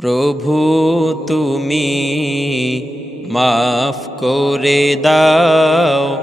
প্রভু, তুমি মাফ করে দাও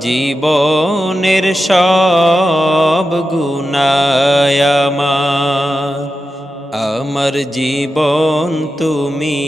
জীবনের সব গুনায় আমার। জীবন তুমি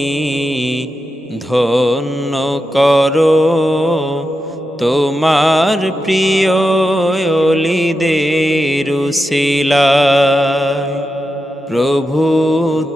ধন্য করো। তোমার প্রিয় অলিদের উসিলায় প্রভু,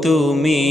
তুমি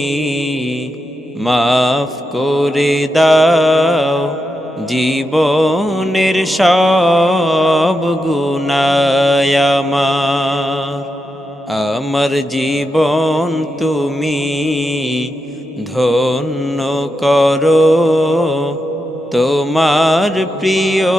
মাফ করে দাও জীবনের সব গুনায় আমার। জীবন তুমি ধন্য করো। তোমার প্রিয়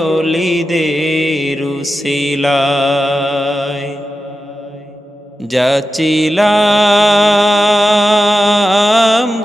অলিদের উসিলায় যাচিলাম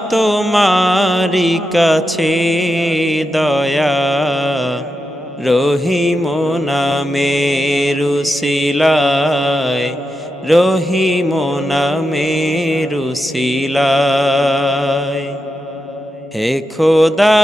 তোমারি কাছে দয়া। রহিম নামের উসিলায় রহিম নামের উসিলায়। হে খোদা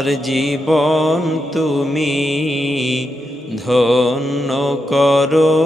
আমার জীবন তুমি ধন্য করো।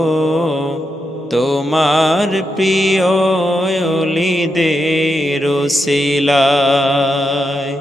তোমার প্রিয় অলিদের শিলায়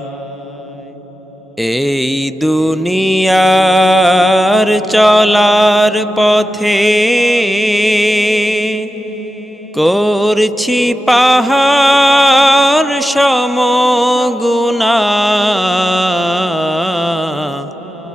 এই দুনিয়ার চলার পথে করছি পাহাড় সমগুনা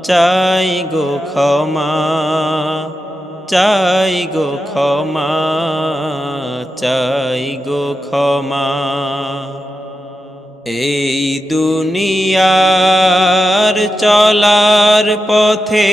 চাই গো ক্ষমা, চাই গো ক্ষমা, চাই গো ক্ষমা। এই দুনিয়ার চলার পথে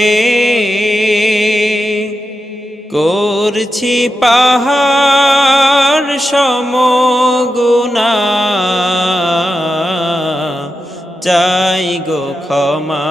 করছি পাহাড় সমগুনা চাই গো ক্ষমা।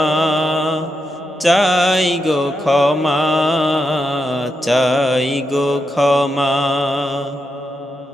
চাই গো ক্ষমা, চাই গো ক্ষমা।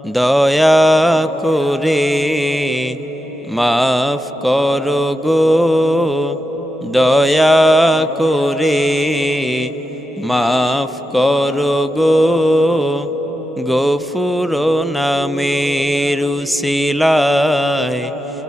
দয়া করে মাফ করো গো, দয়া করে মাফ করো গো। গফুর নামের উসিলায়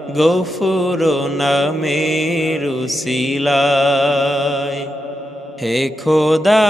গফুর নামের উসিলায়। হে খোদা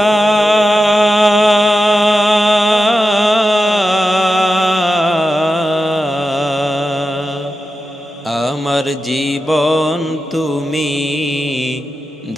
আমার জীবন তুমি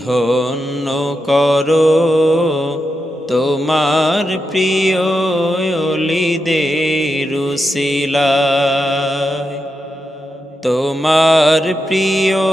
ধন্য করো। তোমার প্রিয় অলিদের উসিলায়। তোমার প্রিয়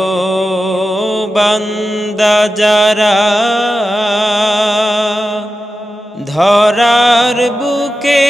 বান্দা যারা ধরার বুকে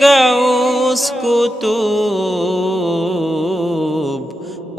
গাউস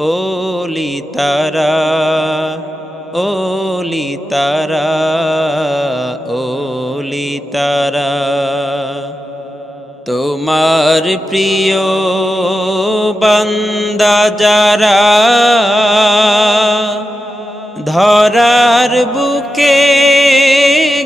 ওলি তারা ওলি তারা ওলি তারা। তোমার প্রিয় বান্দা যারা ধরার বুকে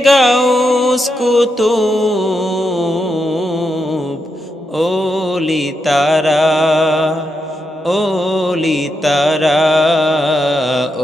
গাউস কুতুব, ওলি তারা ওলি তারা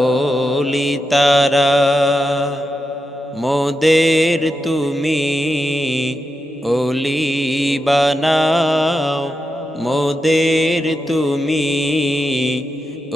ওলি তারা। মোদের তুমি ওলি বানাও মোদের তুমি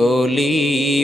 ওলি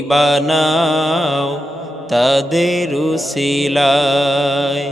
বানাও তাদের উসিলায়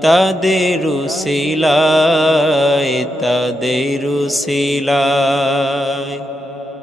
তাদের উসিলায় তাদের উসিলায়।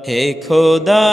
হে খোদা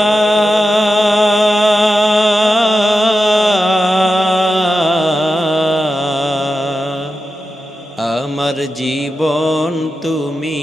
জীবন তুমি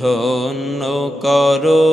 ধন্য করো।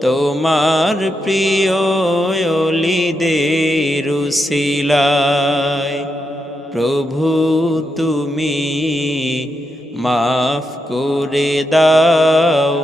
তোমার প্রিয় অলিদের উসিলায় প্রভু তুমি মাফ করে দাও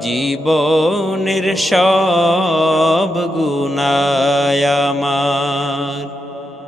জীবনের সব গুনায় আমার।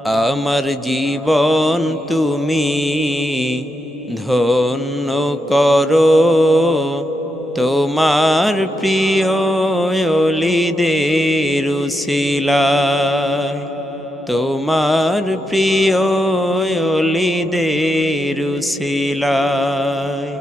আমার জীবন তুমি ধন্য করো। তোমার প্রিয় অলিদের উসিলায়, তোমার প্রিয় অলিদের উসিলায়,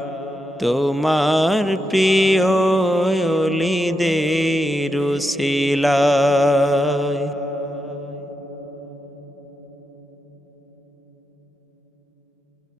তোমার প্রিয় অলিদের উসিলায়।